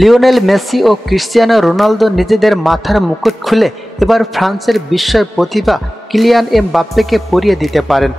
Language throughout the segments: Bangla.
লিওনেল মেসি ও ক্রিশ্চিয়ানো রোনালদো নিজেদের মাথার মুকুট খুলে এবার ফ্রান্সের বিস্ময় প্রতিভা কিলিয়ান এম বাপ্পেকে পরিয়ে দিতে পারেন।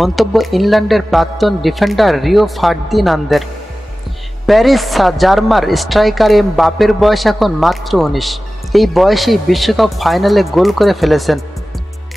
মন্তব্য ইংল্যান্ডের প্রাক্তন ডিফেন্ডার রিও ফার্দিনান্দের। প্যারিস জার্মার স্ট্রাইকার এম বাপের বয়স এখন মাত্র উনিশ। এই বয়সেই বিশ্বকাপ ফাইনালে গোল করে ফেলেছেন।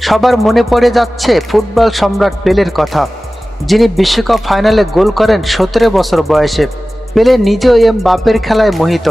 সবার মনে পড়ে যাচ্ছে ফুটবল সম্রাট পেলের কথা, যিনি বিশ্বকাপ ফাইনালে গোল করেন সতেরো বছর বয়সে। পেলে নিজেও এম বাপের খেলায় মোহিত।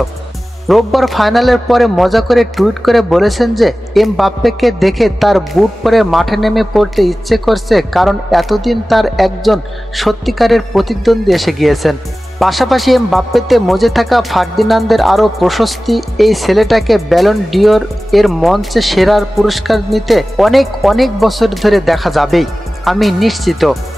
রোববার ফাইনালের পরে মজা করে টুইট করে বলেছেন যে, এম বাপ্পেকে দেখে তার বুট পরে মাঠে নেমে পড়তে ইচ্ছে করছে কারণ এতদিন তার একজন সত্যিকারের প্রতিদ্বন্দ্বী এসে গিয়েছেন। পাশাপাশি এম বাপ্পেতে মজে থাকা ফার্দিনান্দের আরও প্রশস্তি, এই ছেলেটাকে ব্যালন ডিওর এর মঞ্চে সেরার পুরস্কার নিতে অনেক অনেক বছর ধরে দেখা যাবেই। আমি নিশ্চিত,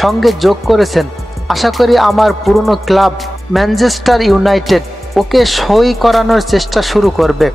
সঙ্গে যোগ করেছেন আশা করি আমার পুরনো ক্লাব ম্যানচেস্টার ইউনাইটেড ওকে সই করানোর চেষ্টা শুরু করবে।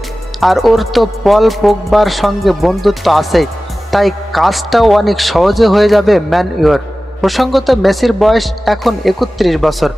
আর ওর তো পল পোকবার সঙ্গে বন্ধুত্ব আছেই তাই কাজটাও অনেক সহজে হয়ে যাবে ম্যান ইউর। প্রসঙ্গত মেসির বয়স এখন একত্রিশ বছর,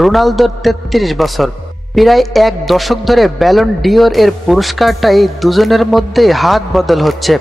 রোনালদোর তেত্রিশ বছর। প্রায় এক দশক ধরে ব্যালন ডিওর এর পুরস্কারটা এই দুজনের মধ্যেই হাত বদল হচ্ছে।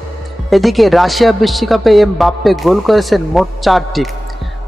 এদিকে রাশিয়া বিশ্বকাপে এম বাপ্পে গোল করেছেন মোট চারটি।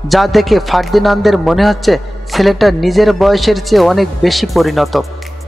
যা দেখে ফার্দিনান্দের মনে হচ্ছে ছেলেটা নিজের বয়সের চেয়ে অনেক বেশি পরিণত।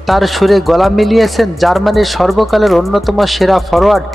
তার সুরে গলা মিলিয়েছেন জার্মানির সর্বকালের অন্যতম সেরা ফরওয়ার্ড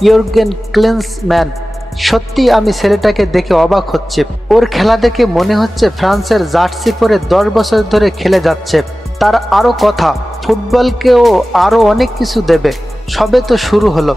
ইয়র্গেন ক্লেন্সম্যান। সত্যি আমি ছেলেটাকে দেখে অবাক হচ্ছে। ওর খেলা দেখে মনে হচ্ছে ফ্রান্সের জার্সি পরে দশ বছর ধরে খেলে যাচ্ছে। তার আরও কথা, ফুটবলকেও আরও অনেক কিছু দেবে। সবে তো শুরু হলো।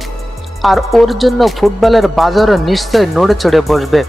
আর ওর জন্য ফুটবলের বাজারও নিশ্চয় নড়ে চড়ে বসবে।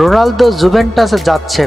রোনালদো জুভেন্টাসে যাচ্ছে।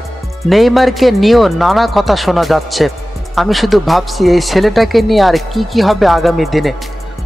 নেইমারকে নিয়েও নানা কথা শোনা যাচ্ছে। আমি শুধু ভাবছি, এই ছেলেটাকে নিয়ে আর কি কি হবে আগামী দিনে?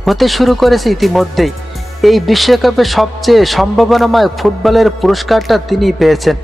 হতে শুরু করেছে ইতিমধ্যেই। এই বিশ্বকাপে সবচেয়ে সম্ভাবনাময় ফুটবলের পুরস্কারটা তিনি পেয়েছেন।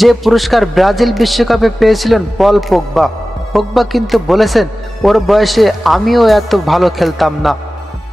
যে পুরস্কার ব্রাজিল বিশ্বকাপে পেয়েছিলেন পল পোকবা পোকবা কিন্তু বলেছেন, ওর বয়সে আমিও এত ভালো খেলতাম না।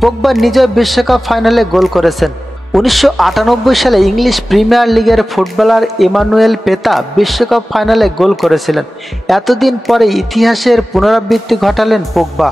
পোকবা নিজেও বিশ্বকাপ ফাইনালে গোল করেছেন। উনিশশো আটানব্বই সালে ইংলিশ প্রিমিয়ার লিগের ফুটবলার ইমানুয়েল পেতা বিশ্বকাপ ফাইনালে গোল করেছিলেন। এতদিন পরে ইতিহাসের পুনরাবৃত্তি ঘটালেন পোকবা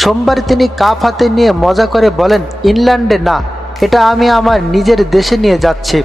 সোমবার তিনি কাপ হাতে নিয়ে মজা করে বলেন, ইংল্যান্ডে না, এটা আমি আমার নিজের দেশে নিয়ে যাচ্ছি।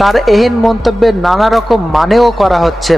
তার এহেন মন্তব্যের নানা রকম মানেও করা হচ্ছে।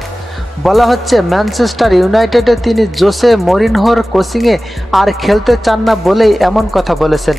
বলা হচ্ছে, ম্যানচেস্টার ইউনাইটেডে তিনি জোসে মরিনহোর কোচিংয়ে আর খেলতে চান না বলেই এমন কথা বলেছেন।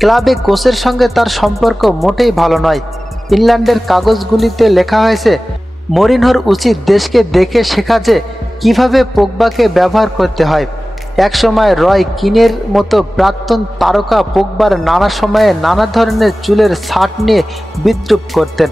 ক্লাবে কোচের সঙ্গে তার সম্পর্ক মোটেই ভালো নয়। ইংল্যান্ডের কাগজগুলিতে লেখা হয়েছে, মরিনহোর উচিত দেশকে দেখে শেখা যে কীভাবে পোকবাকে ব্যবহার করতে হয়। একসময় রয় কিনের মতো প্রাক্তন তারকা পোকবার নানা সময়ে নানা ধরনের চুলের ছাট নিয়ে বিদ্রুপ করতেন।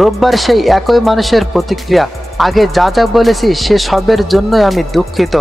রোববার সেই একই মানুষের প্রতিক্রিয়া, আগে যা যা বলেছি সে সবের জন্যই আমি দুঃখিত।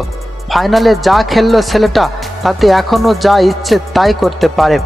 ফাইনালে যা খেললো ছেলেটা, তাতে এখনও যা ইচ্ছে তাই করতে পারে।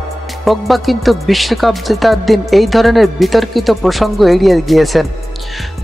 পগবা কিন্তু বিশ্বকাপ জেতার দিন এই ধরনের বিতর্কিত প্রসঙ্গ এড়িয়ে গিয়েছেন।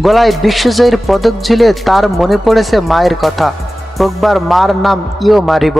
গলায় বিশ্বজয়ীর পদক ঝুলে তার মনে পড়েছে মায়ের কথা। পগবার মার নাম ইও মারিব।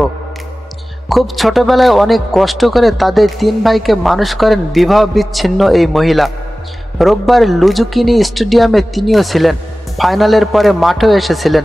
খুব ছোটবেলায় অনেক কষ্ট করে তাদের তিন ভাইকে মানুষ করেন বিবাহ বিচ্ছিন্ন এই মহিলা। রোববার লুজুকিনি স্টেডিয়ামে তিনিও ছিলেন। ফাইনালের পরে মাঠেও এসেছিলেন।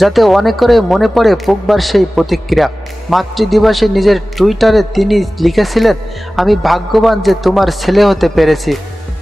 যাতে অনেক করে মনে পড়ে পোকবার সেই প্রতিক্রিয়া। মাতৃদিবসে নিজের টুইটারে তিনি লিখেছিলেন, আমি ভাগ্যবান যে তোমার ছেলে হতে পেরেছি।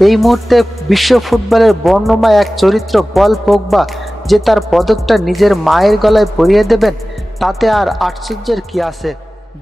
এই মুহূর্তে বিশ্ব ফুটবলের বর্ণময় এক চরিত্র পল পোকবা যে তার পদকটা নিজের মায়ের গলায় পরিয়ে দেবেন, তাতে আর আশ্চর্যের কি আছে,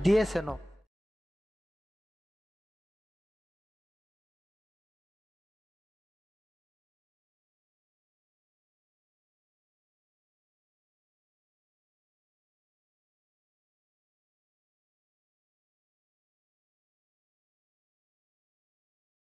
দিয়েছেনও।